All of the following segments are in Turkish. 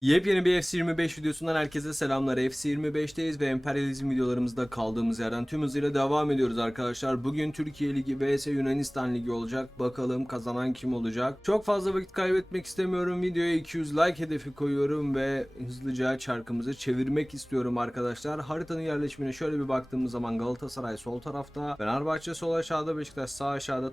Yepyeni bir FC25 videosundan herkese selamlar. FC25'teyiz ve emperyalizm videolarımızda kaldığımız yerden tüm hızıyla devam ediyoruz arkadaşlar. Bugün Türkiye Ligi vs Yunanistan Ligi olacak. Bakalım kazanan kim olacak. Çok fazla vakit kaybetmek istemiyorum. Videoya 200 like hedefi koyuyorum ve hızlıca çarkımızı çevirmek istiyorum arkadaşlar. Haritanın yerleşimine şöyle bir baktığımız zaman Galatasaray sol tarafta, Fenerbahçe sol aşağıda, Beşiktaş sağ aşağıda,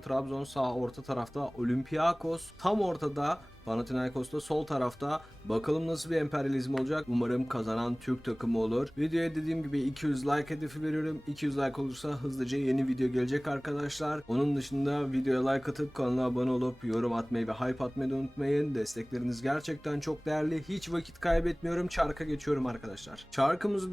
Trabzon sağ orta tarafta, Olympiakos tam ortada, Panathinaikos da sol tarafta. Bakalım nasıl bir emperyalizm olacak. Umarım kazanan Türk takımı olur. Videoya dediğim gibi 200 like hedefi veriyorum. 200 like olursa hızlıca yeni video gelecek arkadaşlar. Onun dışında videoya like atıp kanala abone olup yorum atmayı ve hype atmayı unutmayın. Destekleriniz gerçekten çok değerli. Hiç vakit kaybetmiyorum. Çarka geçiyorum arkadaşlar. Çarkımızı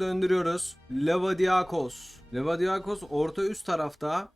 döndürüyoruz. Levadiakos. Levadiakos orta üst tarafta.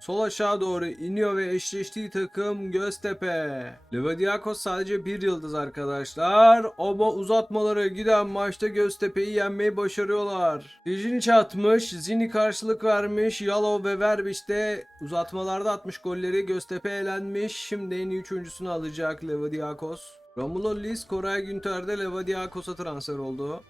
Sol aşağı doğru iniyor ve eşleştiği takım Göztepe. Levadiakos sadece bir yıldız arkadaşlar. Ama uzatmalara giden maçta Göztepe'yi yenmeyi başarıyorlar. Dijinic atmış, Zini karşılık vermiş, Yalov ve Verbiç de uzatmalarda atmış golleri. Göztepe elenmiş. Şimdi en iyi üçüncüsünü alacak Levadiakos. Romulo Lis, Koray Günter de Levadiakos'a transfer oldu.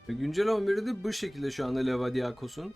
Güncel 11'i de bu şekilde şu anda Levadiakos'un.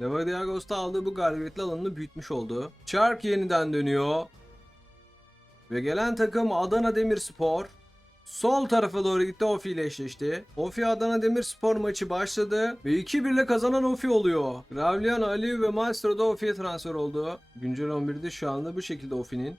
Levadiakos'ta aldığı bu galibiyetle alanını büyütmüş oldu. Çark yeniden dönüyor. Ve gelen takım Adana Demirspor. Sol tarafa doğru gitti Ofi ile eşleşti. Ofi Adana Demirspor maçı başladı ve 2-1 ile kazanan Ofi oluyor. Ravlian Ali ve Maestro da Ofi'ye transfer oldu. Güncel 11'de şu anda bu şekilde Ofi'nin.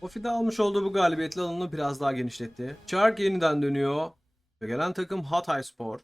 Ofi de almış olduğu bu galibiyetle alanını biraz daha genişletti. Çark yeniden dönüyor. Ve gelen takım Hatay Spor.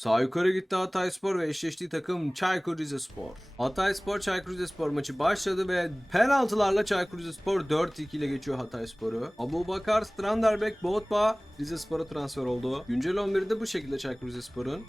Sağ yukarı gitti Hatayspor ve eşleştiği takım Çaykur Rizespor. Hatayspor Çaykur Rizespor maçı başladı ve penaltılarla Çaykur Rizespor 4-2 ile geçiyor Hatayspor'u. Abu Bakar, Stranderbek, Botba Rizespor'a transfer oldu. Güncel 11'de bu şekilde Çaykur Rizespor'un.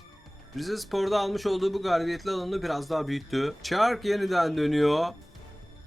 Rizespor'da almış olduğu bu galibiyetle alanını biraz daha büyüttü. Çark yeniden dönüyor.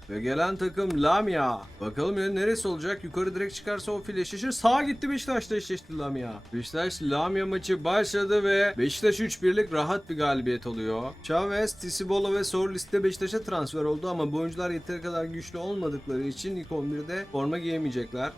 Ve gelen takım Lamia. Bakalım ya neresi olacak? Yukarı direkt çıkarsa o fil eşleşir. Sağa gitti Beşiktaş'ta eşleşti Lamia. Beşiktaş Lamia maçı başladı ve Beşiktaş 3-1'lik rahat bir galibiyet alıyor. Chavez, Tisibolo ve Sorlis de Beşiktaş'a transfer oldu ama bu oyuncular yeteri kadar güçlü olmadıkları için ilk 11'de forma giyemeyecekler.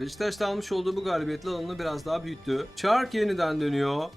Beşiktaş'ta almış olduğu bu galibiyetle alanını biraz daha büyüttü. Çark yeniden dönüyor.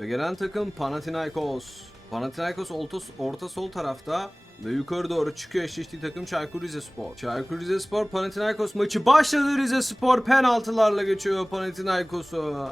Ve gelen takım Panathinaikos. Panathinaikos orta, orta sol tarafta ve yukarı doğru çıkıyor eşleştiği takım Çaykur Rizespor. Çaykur Rizespor Panathinaikos maçı başladı Rizespor penaltılarla geçiyor Panathinaikos'u.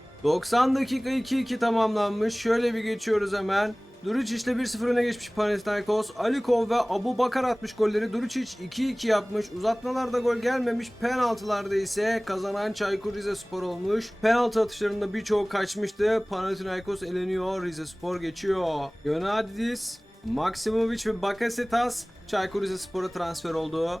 90 dakika 2-2 tamamlanmış. Şöyle bir geçiyoruz hemen. Duricic ile 1-0 öne geçmiş Panathinaikos. Alikov ve Abu Bakar atmış golleri. Duricic 2-2 yapmış. Uzatmalarda gol gelmemiş. Penaltılarda ise kazanan Çaykur Rizespor olmuş. Penaltı atışlarında birçoğu kaçmıştı. Panathinaikos eleniyor. Rizespor geçiyor. Yonadidis, Maksimovic ve Bakasetas Çaykur Rizespor'a transfer oldu.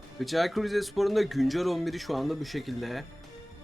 Ve Çaykur Rizespor'un da güncel 11'i şu anda bu şekilde.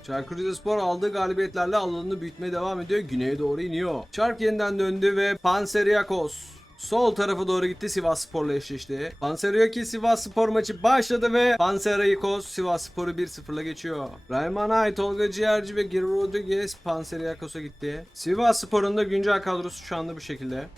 Çaykur Rizespor aldığı galibiyetlerle alanını büyütmeye devam ediyor. Güneye doğru iniyor. Çark yeniden döndü ve Panseriakos sol tarafa doğru gitti Sivas Spor'la eşleşti. Panseriakos Sivas Spor maçı başladı ve Panseriakos Sivas Spor'u 1-0'la geçiyor. Rayman Ay, Tolga Ciğerci ve Giri Rodriguez Panseriakos'a gitti. Sivas Spor'un da güncel kadrosu şu anda bu şekilde.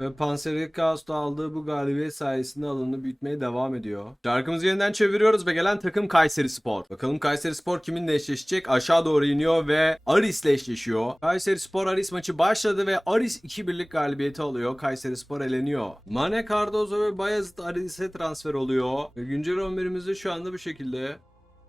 Ve Panseriakos'ta aldığı bu galibiyet sayesinde alanını büyütmeye devam ediyor. Şarkımızı yeniden çeviriyoruz ve gelen takım Kayseri Spor. Bakalım Kayseri Spor kiminle eşleşecek? Aşağı doğru iniyor ve Aris'le eşleşiyor. Kayseri Spor Aris maçı başladı ve Aris 2-1'lik galibiyeti alıyor. Kayseri Spor eleniyor. Mane Cardozo ve Bayezid Aris'e transfer oluyor. Ve güncel 11'imiz de şu anda bu şekilde.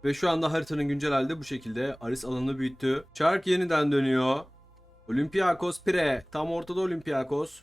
Ve şu anda haritanın güncel halde bu şekilde. Aris alanını büyüttü. Çark yeniden dönüyor. Olympiakos Pire. Tam ortada Olympiakos.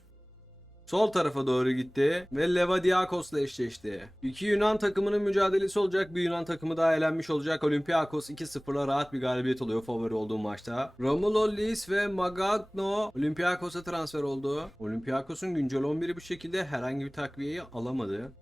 Sol tarafa doğru gitti ve Levadiakos'la eşleşti. İki Yunan takımının mücadelesi olacak. Bir Yunan takımı daha elenmiş olacak. Olympiakos 2-0'la rahat bir galibiyet oluyor favori olduğu maçta. Romulo Lis ve Magagno Olympiakos'a transfer oldu. Olympiakos'un güncel 11'i bu şekilde herhangi bir takviyeyi alamadı.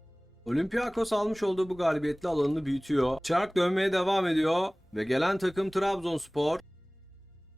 Olympiakos almış olduğu bu galibiyetle alanını büyütüyor. Çark dönmeye devam ediyor ve gelen takım Trabzonspor.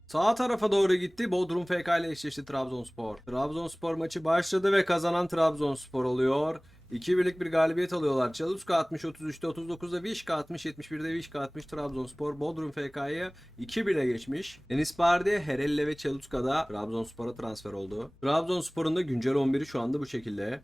Sağ tarafa doğru gitti. Bodrum FK ile eşleşti Trabzonspor. Trabzonspor maçı başladı ve kazanan Trabzonspor oluyor. 2-1'lik bir galibiyet alıyorlar. Çaluska 60 33'te 39'da Vişka 60 71'de Vişka 60 Trabzonspor Bodrum FK'yı 2-1'e geçmiş. Enis Bardi, Herelle ve Çaluska'da Trabzonspor'a transfer oldu. Trabzonspor'un da güncel 11'i şu anda bu şekilde.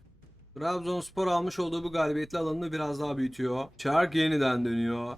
Trabzonspor almış olduğu bu galibiyetle alanını biraz daha büyütüyor. Çark yeniden dönüyor.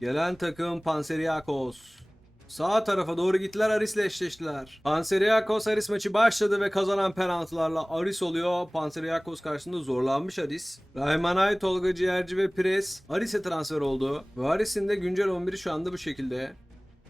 Gelen takım Panseriakos. Sağ tarafa doğru gittiler Aris'le eşleştiler. Panseriakos Aris maçı başladı ve kazanan penaltılarla Aris oluyor. Panseriakos karşısında zorlanmış Aris. Rahmanay, Tolga Ciğerci ve Pires Aris'e transfer oldu. Ve Aris'in de güncel 11'i şu anda bu şekilde.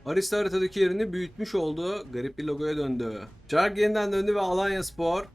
Aris de haritadaki yerini büyütmüş oldu. Garip bir logoya döndü. Çark yeniden döndü ve Alanya Spor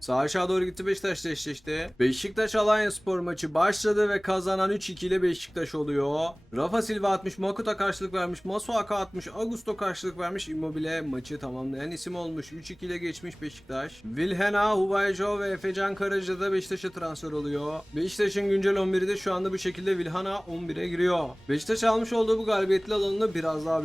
Sağ aşağı doğru gitti Beşiktaş'la eşleşti. Beşiktaş Alanya Spor maçı başladı ve kazanan 3-2 ile Beşiktaş oluyor. Rafa Silva atmış, Makuta karşılık vermiş, Masuaka atmış, Augusto karşılık vermiş, Immobile maçı tamamlayan isim olmuş. 3-2 ile geçmiş Beşiktaş. Vilhena, Hubayjo ve Efecan Karaca da Beşiktaş'a transfer oluyor. Beşiktaş'ın güncel 11'i de şu anda bu şekilde Vilhana 11'e giriyor. Beşiktaş almış olduğu bu galibiyetli alanını biraz daha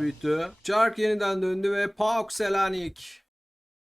büyüttü. Çark yeniden döndü ve PAOK Selanik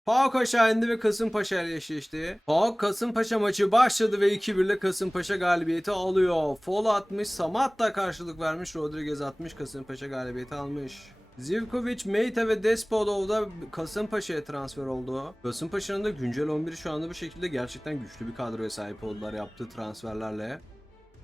PAOK aşağı indi ve Kasımpaşa ile eşleşti. PAOK Kasımpaşa maçı başladı ve 2-1 ile Kasımpaşa galibiyeti alıyor. Fol atmış, Samat da karşılık vermiş, Rodriguez atmış, Kasımpaşa galibiyeti almış. Zivkovic, Meite ve Despodov da Kasımpaşa'ya transfer oldu. Kasımpaşa'nın da güncel 11'i şu anda bu şekilde gerçekten güçlü bir kadroya sahip oldular yaptığı transferlerle.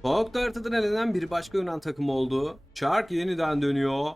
PAOK da haritadan elenen bir başka Yunan takımı oldu. Çark yeniden dönüyor.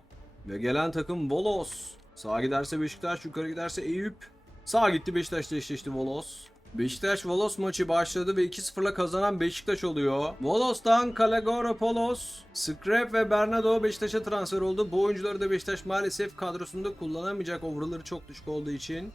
Ve gelen takım Volos. Sağa giderse Beşiktaş, yukarı giderse Eyüp. Sağa gitti Beşiktaş'la eşleşti Volos. Beşiktaş Volos maçı başladı ve 2-0'la kazanan Beşiktaş oluyor. Volos'tan Kalagoropoulos, Scrap ve Bernardo Beşiktaş'a transfer oldu. Bu oyuncuları da Beşiktaş maalesef kadrosunda kullanamayacak overall'ları çok düşük olduğu için.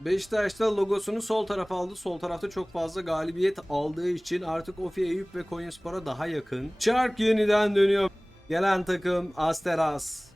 Beşiktaş'ta logosunu sol tarafa aldı. Sol tarafta çok fazla galibiyet aldığı için artık Ofi Eyüp ve Konyaspor'a daha yakın. Çark yeniden dönüyor. Gelen takım Asteras.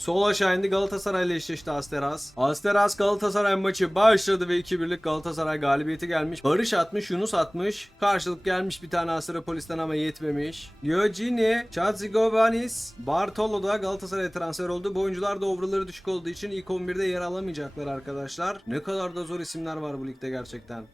Sol aşağı indi Galatasaray ile eşleşti Asteras. Asteras Galatasaray maçı başladı ve 2-1'lik Galatasaray galibiyeti gelmiş. Barış atmış, Yunus atmış. Karşılık gelmiş bir tane Asteropolis'ten ama yetmemiş. Diogini, Chatzigovanis, Bartolo da Galatasaray'a transfer oldu. Bu oyuncular da overall'ları düşük olduğu için ilk 11'de yer alamayacaklar arkadaşlar. Ne kadar da zor isimler var bu ligde gerçekten.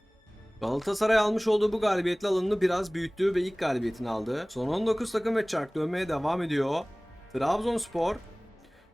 Galatasaray almış olduğu bu galibiyetli alanını biraz büyüttü ve ilk galibiyetini aldı. Son 19 takım ve çark dönmeye devam ediyor. Trabzonspor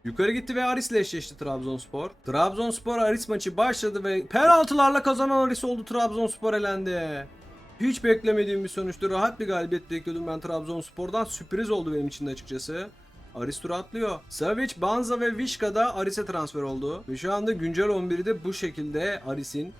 Yukarı gitti ve Aris'le eşleşti Trabzonspor. Trabzonspor Aris maçı başladı ve penaltılarla kazanan Aris oldu Trabzonspor elendi. Hiç beklemediğim bir sonuçtu. Rahat bir galibiyet bekliyordum ben Trabzonspor'dan. Sürpriz oldu benim için de açıkçası. Aris turu atlıyor. Savic, Banza ve Vişka da Aris'e transfer oldu. Ve şu anda güncel 11'i de bu şekilde Aris'in.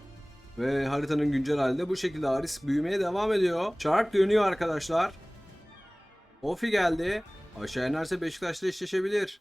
Ve haritanın güncel halinde bu şekilde Aris büyümeye devam ediyor. Çark dönüyor arkadaşlar. Ofi geldi. Aşağı inerse Beşiktaş'la eşleşebilir.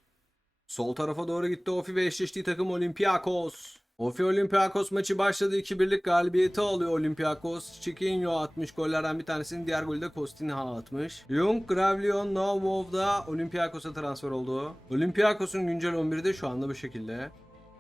Sol tarafa doğru gitti Ofi ve eşleştiği takım Olympiakos. Ofi Olympiakos maçı başladı. 2-1'lik galibiyeti alıyor Olympiakos. Chiquinho atmış gollerden bir tanesini. Diğer golü de Kostinha atmış. Jung, Gravlion, Novov Olympiakos'a transfer oldu. Olympiakos'un güncel 11'i de şu anda bu şekilde.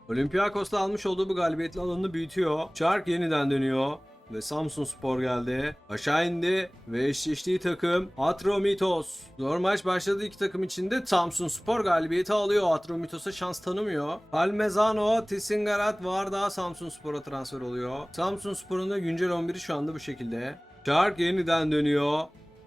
Olympiakos'ta almış olduğu bu galibiyetli alanını büyütüyor. Çark yeniden dönüyor. Ve Samsun Spor geldi. Aşağı indi ve eşleştiği takım Atromitos. Zor maç başladı iki takım içinde. Samsun Spor galibiyeti alıyor. Atromitos'a şans tanımıyor. Palmezano, Tisingarat Varda Samsun Spor'a transfer oluyor. Samsun Spor'un da güncel 11'i şu anda bu şekilde. Çark yeniden dönüyor.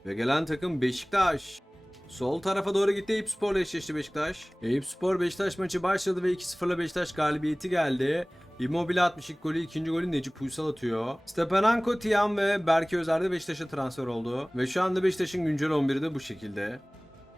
Ve gelen takım Beşiktaş. Sol tarafa doğru gitti Eyüp Spor'la eşleşti Beşiktaş. Eyüp Spor Beşiktaş maçı başladı ve 2-0'la Beşiktaş galibiyeti geldi. Immobile atmış ilk golü, ikinci golü Necip Uysal atıyor. Stepanenko, Tiam ve Berke Özer de Beşiktaş'a transfer oldu. Ve şu anda Beşiktaş'ın güncel 11'i de bu şekilde.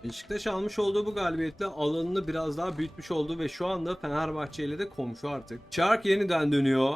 Beşiktaş almış olduğu bu galibiyetle alanını biraz daha büyütmüş oldu ve şu anda Fenerbahçe ile de komşu artık. Çark yeniden dönüyor.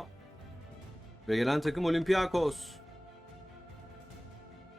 Ve gelen takım Olympiakos.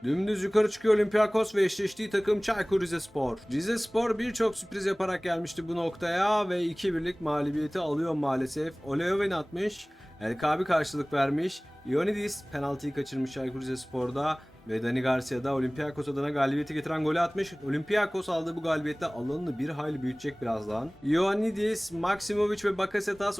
Dümdüz yukarı çıkıyor Olympiakos ve eşleştiği takım Çaykur Rizespor. Rizespor birçok sürpriz yaparak gelmişti bu noktaya ve 2-1'lik mağlubiyeti alıyor maalesef. Oleoven atmış, El Kabi karşılık vermiş, Ionidis penaltıyı kaçırmış Çaykur Rizespor'da ve Dani Garcia da Olympiakos adına galibiyeti getiren golü atmış. Olympiakos aldığı bu galibiyetle alanını bir hayli büyütecek birazdan. Ioannidis, Maksimovic ve Bakasetas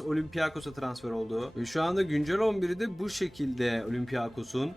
Olympiakos'a transfer oldu. Ve şu anda güncel 11'i de bu şekilde Olympiakos'un.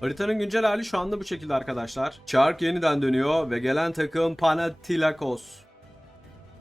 Haritanın güncel hali şu anda bu şekilde arkadaşlar. Çark yeniden dönüyor ve gelen takım Panathinaikos.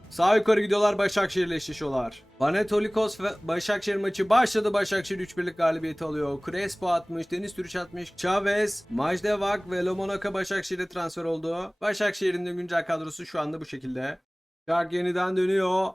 Sağ yukarı gidiyorlar Başakşehir ile eşleşiyorlar. Panetolikos ve Başakşehir maçı başladı. Başakşehir 3-1'lik galibiyeti alıyor. Crespo atmış, Deniz Türüç atmış. Chavez, Majdevak ve Lomonaca Başakşehir'e transfer oldu. Başakşehir'in de güncel kadrosu şu anda bu şekilde. Çark yeniden dönüyor.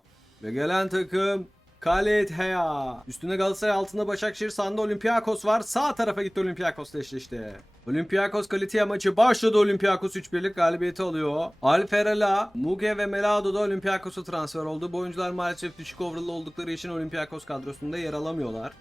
Ve gelen takım Khaled Heya. Üstünde Galatasaray altında Başakşehir sağında Olympiakos var. Sağ tarafa gitti Olympiakos'la eşleşti. Olympiakos Kalitia maçı başladı. Olympiakos 3-1'lik galibiyeti alıyor. Alferela, Muge ve Melado da Olympiakos'a transfer oldu. Bu oyuncular maalesef düşük overall oldukları için Olympiakos kadrosunda yer alamıyorlar.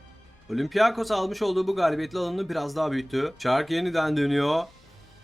Olympiakos almış olduğu bu galibiyetle alanını biraz daha büyüttü. Çark yeniden dönüyor.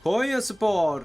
Konya Spor.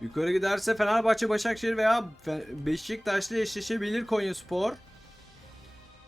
Yukarı giderse Fenerbahçe, Başakşehir veya Beşiktaş'la eşleşebilir Konya Spor.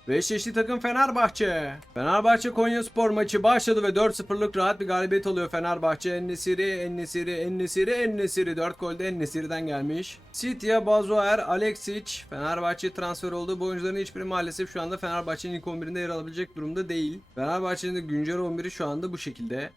Ve eşleştiği takım Fenerbahçe. Fenerbahçe Konya Spor maçı başladı ve 4-0'lık rahat bir galibiyet alıyor Fenerbahçe. Ennesiri, Ennesiri, Ennesiri, Ennesiri. 4 gol de Ennesiri'den gelmiş. Sitya, Bazoer, Alexic. Fenerbahçe transfer oldu. Bu oyuncuların hiçbiri maalesef şu anda Fenerbahçe'nin ilk 11'inde yer alabilecek durumda değil. Fenerbahçe'nin de güncel 11'i şu anda bu şekilde.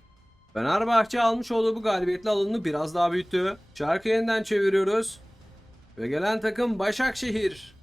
Fenerbahçe almış olduğu bu galibiyetle alanını biraz daha büyüttü. Çarkı yeniden çeviriyoruz. Ve gelen takım Başakşehir.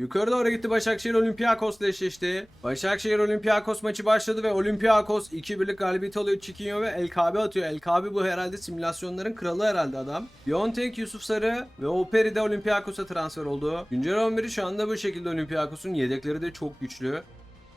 Yukarı doğru gitti Başakşehir Olympiakos'la eşleşti. Başakşehir Olympiakos maçı başladı ve Olympiakos 2-1'lik galibiyet alıyor Chiquinho ve El atıyor. El bu herhalde simülasyonların kralı herhalde adam. Biontek, Yusuf Sarı ve Operi de Olympiakos'a transfer oldu. Güncel 11'i şu anda bu şekilde Olympiakos'un yedekleri de çok güçlü.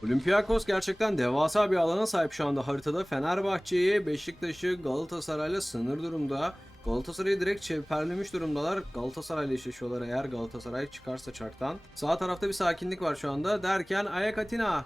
Olympiakos gerçekten devasa bir alana sahip şu anda haritada. Fenerbahçe'yi, Beşiktaş'ı, Galatasaray'la sınır durumda. Galatasaray'ı direkt çeperlemiş durumdalar. Galatasaray'la eşleşiyorlar eğer Galatasaray çıkarsa çarktan. Sağ tarafta bir sakinlik var şu anda. Derken Ayak Atina.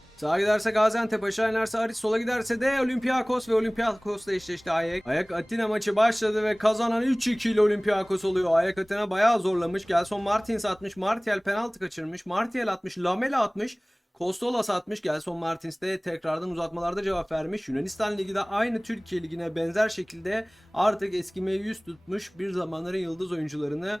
Sağa giderse Gaziantep, aşağı inerse Aris, sola giderse de Olympiakos ve Olympiakos'la eşleşti Ayak. Ayak Atina maçı başladı ve kazanan 3-2 ile Olympiakos oluyor. Ayak Atina bayağı zorlamış. Gelson Martins atmış, Martial penaltı kaçırmış, Martial atmış, Lamela atmış. Kostolas atmış. Gelson Martins de tekrardan uzatmalarda cevap vermiş. Yunanistan Ligi de aynı Türkiye Ligi'ne benzer şekilde artık eskimeye yüz tutmuş bir zamanların yıldız oyuncularını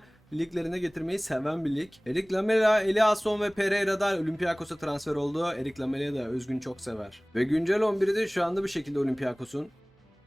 liglerine getirmeyi seven bir lig. Erik Lamela, Eliasson ve Pereira da Olympiakos'a transfer oldu. Erik Lamela'yı da Özgün çok sever. Ve güncel 11'i de şu anda bu şekilde Olympiakos'un.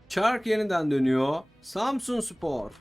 Çark yeniden dönüyor. Samsun Spor.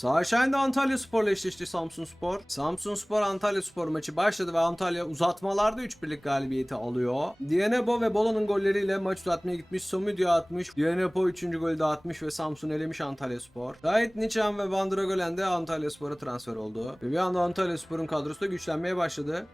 Sağ de Antalya Spor'la eşleşti Samsun Spor. Samsun Spor Antalya Spor maçı başladı ve Antalya uzatmalarda 3-1'lik galibiyeti alıyor. Dienebo ve Bolo'nun golleriyle maç uzatmaya gitmiş. Somudio atmış. Dienebo 3. golü de atmış ve Samsun elemiş Antalya Spor. Gayet Niçan ve Van Dragolen de Antalya Spor'a transfer oldu. Ve bir anda Antalya Spor'un kadrosu da güçlenmeye başladı.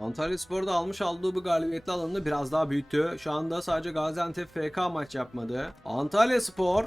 Antalya Spor da almış olduğu bu galibiyetli alanını biraz daha büyüttü. Şu anda sadece Gaziantep FK maç yapmadı. Antalya Spor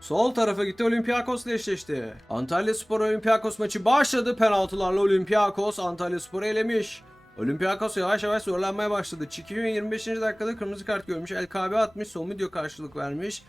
Sol tarafa gitti Olympiakos'la eşleşti. Antalya Spor Olympiakos maçı başladı. Penaltılarla Olympiakos Antalya Spor'u elemiş. Olympiakos yavaş yavaş zorlanmaya başladı. Çikiyo 25. dakikada kırmızı kart görmüş. El KB atmış. Somudio karşılık vermiş.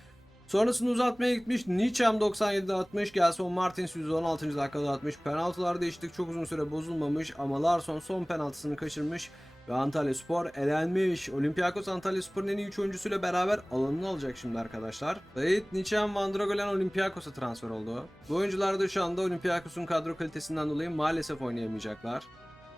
Sonrasında uzatmaya gitmiş. Niçam 97'de atmış. Gelson Martins 116. dakikada atmış. Penaltılar değiştik. Çok uzun süre bozulmamış. Ama Larson son penaltısını kaçırmış. Ve Antalya Spor elenmiş. Olympiakos Antalya Spor'un en iyi 3 oyuncusuyla beraber alanını alacak şimdi arkadaşlar. Zayit, Niçen, Van Dragolen Olympiakos'a transfer oldu. Bu oyuncular da şu anda Olympiakos'un kadro kalitesinden dolayı maalesef oynayamayacaklar.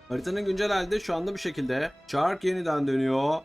Haritanın güncel halde şu anda bu şekilde. Çark yeniden dönüyor.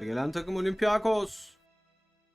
Ve gelen takım Olympiakos.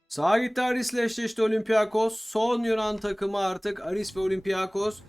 Sağa gitti Aris'le eşleşti Olympiakos. Son Yunan takımı artık Aris ve Olympiakos.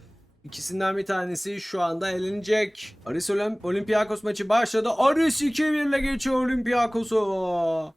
İkisinden bir tanesi şu anda elenecek. Aris Olympiakos maçı başladı. Aris 2-1 ile geçiyor Olympiakos'u.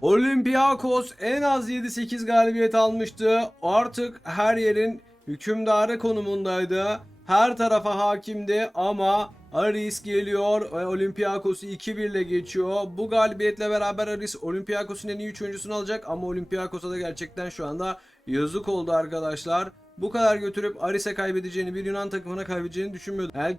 Olympiakos en az 7-8 galibiyet almıştı. Artık her yerin hükümdarı konumundaydı. Her tarafa hakimdi ama Aris geliyor ve Olympiakos'u 2-1 ile geçiyor. Bu galibiyetle beraber Aris Olympiakos'un en iyi 3 oyuncusunu alacak ama Olympiakos'a da gerçekten şu anda yazık oldu arkadaşlar bu kadar götürüp Aris'e kaybedeceğini, bir Yunan takımına kaybedeceğini düşünmüyordum. El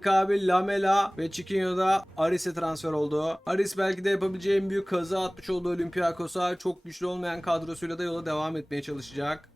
Kabil, Lamela ve Chiquinho da Aris'e transfer oldu. Aris belki de yapabileceği en büyük kazı atmış olduğu Olympiakos'a çok güçlü olmayan kadrosuyla da yola devam etmeye çalışacak.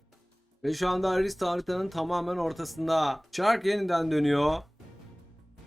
Ve şu anda Aris haritanın tamamen ortasında. Çark yeniden dönüyor.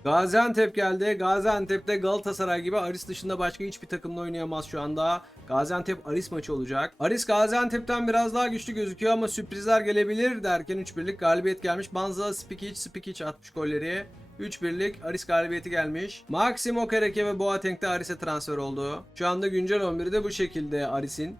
Gaziantep geldi. Gaziantep'te Galatasaray gibi Aris dışında başka hiçbir takımla oynayamaz şu anda. Gaziantep Aris maçı olacak. Aris Gaziantep'ten biraz daha güçlü gözüküyor ama sürprizler gelebilir derken 3-1'lik galibiyet gelmiş. Banza Spikic Spikic atmış golleri. 3-1'lik Aris galibiyeti gelmiş. Maximo Kereke ve Boateng de Aris'e transfer oldu. Şu anda güncel 11'de bu şekilde Aris'in.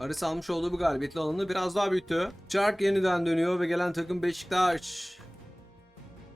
Aris almış olduğu bu galibiyetli alanını biraz daha büyüttü. Çark yeniden dönüyor ve gelen takım Beşiktaş.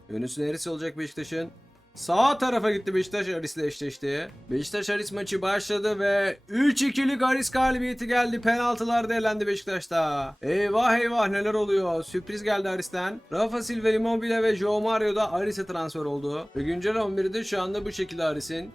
Yönüsü neresi olacak Beşiktaş'ın? Sağ tarafa gitti Beşiktaş Aris'le eşleşti. Beşiktaş Aris maçı başladı ve 3-2'lik Aris galibiyeti geldi. Penaltılar elendi Beşiktaş'ta. Eyvah eyvah neler oluyor. Sürpriz geldi Aris'ten. Rafa Silva, Immobile ve Joe Mario da Aris'e transfer oldu. Ve güncel 11'de şu anda bu şekilde Aris'in.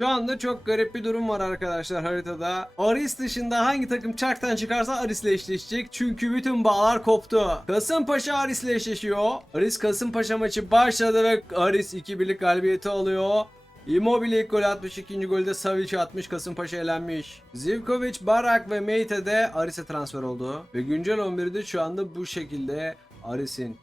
Şu anda çok garip bir durum var arkadaşlar haritada. Aris dışında hangi takım çarktan çıkarsa Aris'le eşleşecek. Çünkü bütün bağlar koptu. Kasımpaşa Aris'le eşleşiyor. Aris Kasımpaşa maçı başladı ve Aris 2-1'lik galibiyeti alıyor. Immobile ilk gol atmış, ikinci golde Savic atmış, Kasımpaşa elenmiş. Zivkovic, Barak ve Meite de Aris'e transfer oldu. Ve güncel 11'de şu anda bu şekilde Aris'in.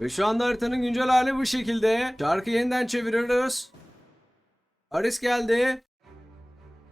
Ve şu anda haritanın güncel hali bu şekilde. Şarkı yeniden çeviriyoruz. Aris geldi.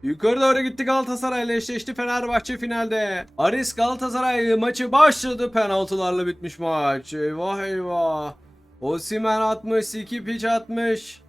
Yukarı doğru gitti Galatasaray ile eşleşti Fenerbahçe finalde. Aris Galatasaray maçı başladı penaltılarla bitmiş maç. Eyvah eyvah. Osimen atmış, Sikipiç atmış.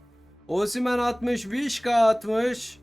Osimen atmış, Vişka atmış.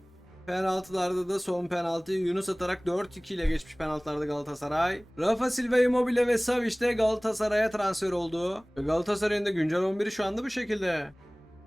Penaltılarda da son penaltıyı Yunus atarak 4-2 ile geçmiş penaltılarda Galatasaray. Rafa Silva, Immobile ve Savic de Galatasaray'a transfer oldu. Galatasaray'ın da güncel 11'i şu anda bu şekilde.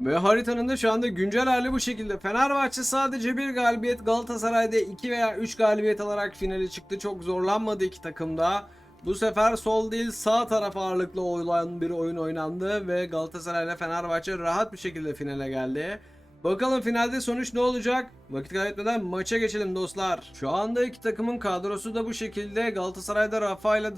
Ve haritanın da şu anda güncel hali bu şekilde. Fenerbahçe sadece bir galibiyet, Galatasaray'da 2 veya 3 galibiyet alarak finale çıktı. Çok zorlanmadı iki takımda. Bu sefer sol değil sağ taraf ağırlıklı olan bir oyun oynandı ve Galatasaray ile Fenerbahçe rahat bir şekilde finale geldi. Bakalım finalde sonuç ne olacak? Vakit kaybetmeden maça geçelim dostlar. Şu anda iki takımın kadrosu da bu şekilde. Galatasaray'da Rafa ile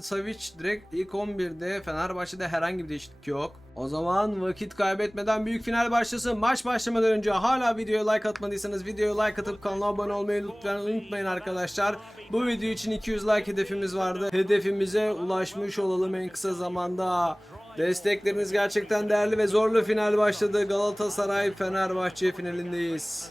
Savic direkt ilk 11'de. Fenerbahçe'de herhangi bir değişiklik yok. O zaman vakit kaybetmeden büyük final başlasın. Maç başlamadan önce hala videoya like atmadıysanız videoya like atıp kanala abone olmayı lütfen unutmayın arkadaşlar. Bu video için 200 like hedefimiz vardı. Hedefimize ulaşmış olalım en kısa zamanda. Destekleriniz gerçekten değerli ve zorlu final başladı. Galatasaray Fenerbahçe finalindeyiz.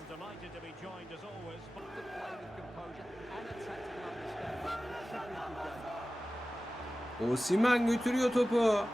Osimen götürüyor topu.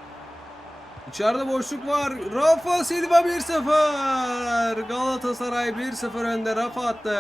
İçeride boşluk var. Rafa Silva 1-0. Galatasaray 1-0 önde. Rafa attı.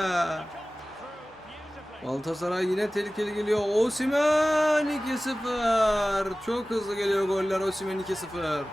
Galatasaray yine tehlikeli geliyor. Osimen 2-0. Çok hızlı geliyor goller. Osimen 2-0. Oh,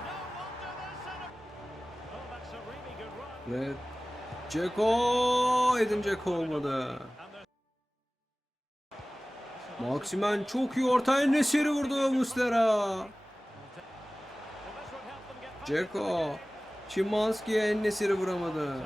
that's a really good run. Ve Ceko Edin Ceko olmadı. Maksimen çok iyi ortaya Nesiri vurdu Muslera. Ceko. Şimanski'ye en Nesiri vuramadı.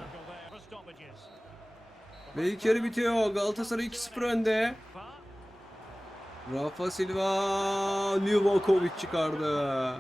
Ve ilk yarı bitiyor. Galatasaray 2-0 önde. Rafa Silva Livakovic çıkardı.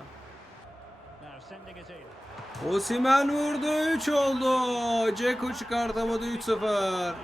Osimen vurdu 3 oldu. Ceko çıkartamadı 3-0.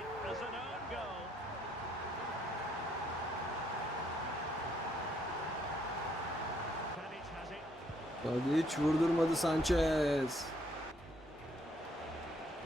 İt. Tadic vurdurmadı Sanchez.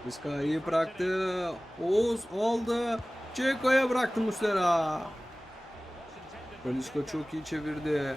Vizca'yı bıraktı. Oğuz aldı. Ceko'ya bıraktı Muslera. Talisca çok iyi çevirdi.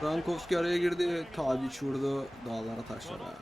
Frankowski araya girdi. Tadic vurdu dağlara taşlara.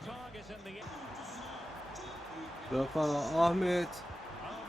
Rafa, Ahmet,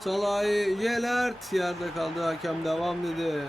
Salay, Yelert yerde kaldı. Hakem devam dedi.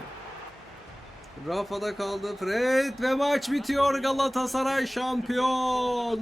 Rafa'da kaldı. Fred ve maç bitiyor. Galatasaray şampiyon.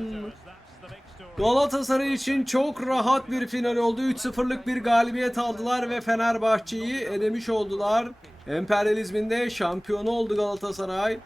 Galatasaray için çok rahat bir final oldu. 3-0'lık bir galibiyet aldılar ve Fenerbahçe'yi elemiş oldular. Emperyalizminde şampiyonu oldu Galatasaray.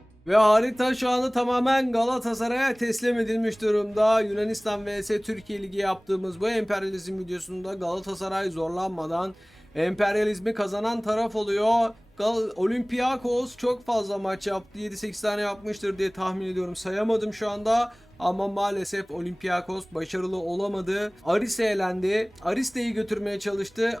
Ve harita şu anda tamamen Galatasaray'a teslim edilmiş durumda. Yunanistan vs Türkiye Ligi yaptığımız bu emperyalizm videosunda Galatasaray zorlanmadan emperyalizmi kazanan taraf oluyor. Gal Olympiakos çok fazla maç yaptı. 7-8 tane yapmıştır diye tahmin ediyorum. Sayamadım şu anda. Ama maalesef Olympiakos başarılı olamadı. Aris'e elendi. Aris de iyi götürmeye çalıştı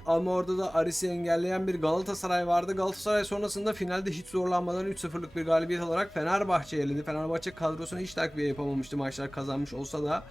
ama orada da Aris'i engelleyen bir Galatasaray vardı. Galatasaray sonrasında finalde hiç zorlanmadan 3-0'lık bir galibiyet alarak Fenerbahçe'ye eledi. Fenerbahçe kadrosuna hiç takviye yapamamıştı maçlar kazanmış olsa da.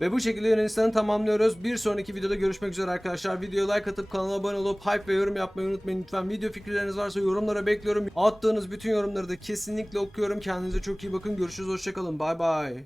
Ve bu şekilde Yunanistan'ı tamamlıyoruz. Bir sonraki videoda görüşmek üzere arkadaşlar. Videoya like atıp kanala abone olup hype ve yorum yapmayı unutmayın lütfen. Video fikirleriniz varsa yorumlara bekliyorum. Attığınız bütün yorumları da kesinlikle okuyorum. Kendinize çok iyi bakın. Görüşürüz. Hoşçakalın. Bay bay.